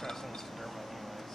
try to send this to Dermot anyways.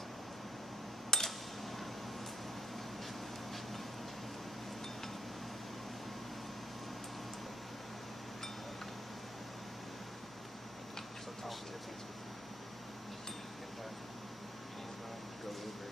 So Tom gets it. Get that. Go over.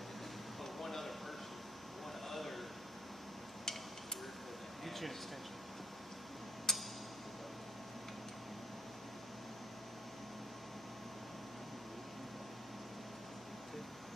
Oh, one other person, one other. weird with it. Get you an extension.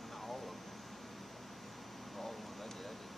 Not all of them. All the ones I did, I did.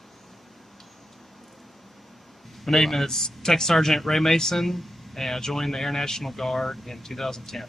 My name is Tech Sergeant Ray Mason, and I joined the Air National Guard in 2010.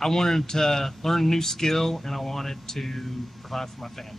I wanted to learn a new skill, and I wanted to provide for my family.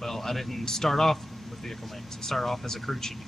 Well, I didn't start off with vehicle maintenance. I started off as a crew chief,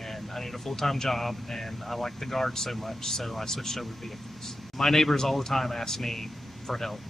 and I needed a full-time job, and I liked the Guard so much, so I switched over to vehicles. My neighbors all the time ask me for help.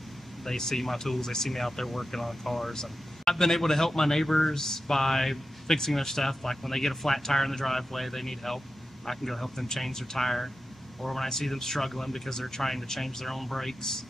They see my tools, they see me out there working on cars, and I've been able to help my neighbors by fixing their stuff. Like when they get a flat tire in the driveway, they need help. I can go help them change their tire. Or when I see them struggling because they're trying to change their own brakes,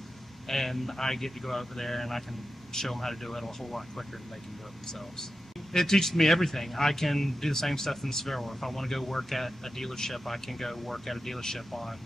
and I get to go over there and I can show them how to do it a whole lot quicker than they can do it themselves. It teaches me everything. I can do the same stuff in world. If I want to go work at a dealership, I can go work at a dealership on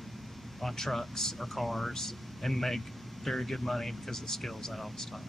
on trucks or cars and make very good money because of the skills all this time.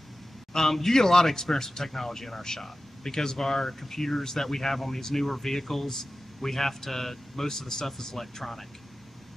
Um, you get a lot of experience with technology in our shop because of our computers that we have on these newer vehicles. We have to most of the stuff is electronic,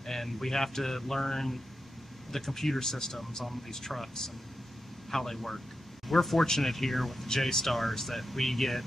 and we have to learn the computer systems on these trucks and how they work. We're fortunate here with the JSTARS that we get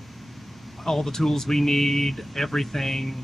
all the tools we need, everything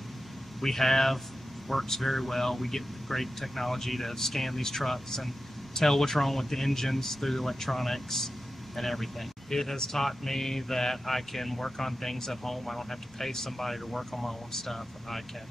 we have works very well. We get great technology to scan these trucks and tell what's wrong with the engines through the electronics and everything. It has taught me that I can work on things at home. I don't have to pay somebody to work on my own stuff. I can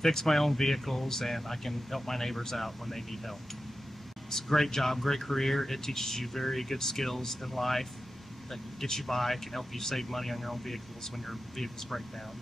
fix my own vehicles and I can help my neighbors out when they need help. It's a great job, great career. It teaches you very good skills in life that gets you by, can help you save money on your own vehicles when your vehicles break down.